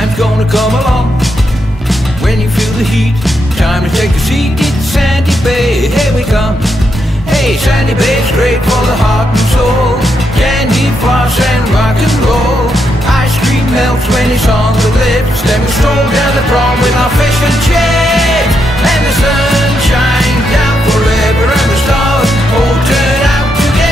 time's gonna come along. When you feel the heat Time to take a seat, it's Sandy Bay Here we come. Hey, Sandy Bay's great for the heart and soul. Candy, floss and rock and roll. Ice cream melts when it's on the lips. Then we stroll down the prom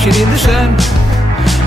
crashing in the sun.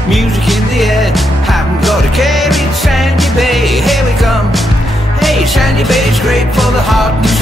Music in the air. Haven't got a care. In Sandy Bay. Here we come. Hey, Sandy Bay's great for the heart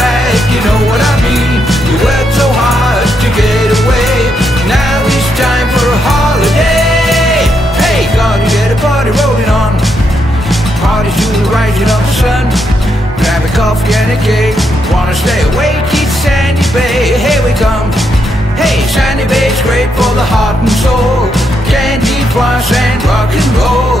Sandy Bay's, great for the heart and soul. Candy floss and rock and roll.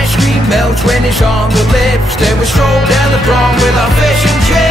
Ice cream melts when it's on the lips. Then we stroll down the prom with our fish and chips.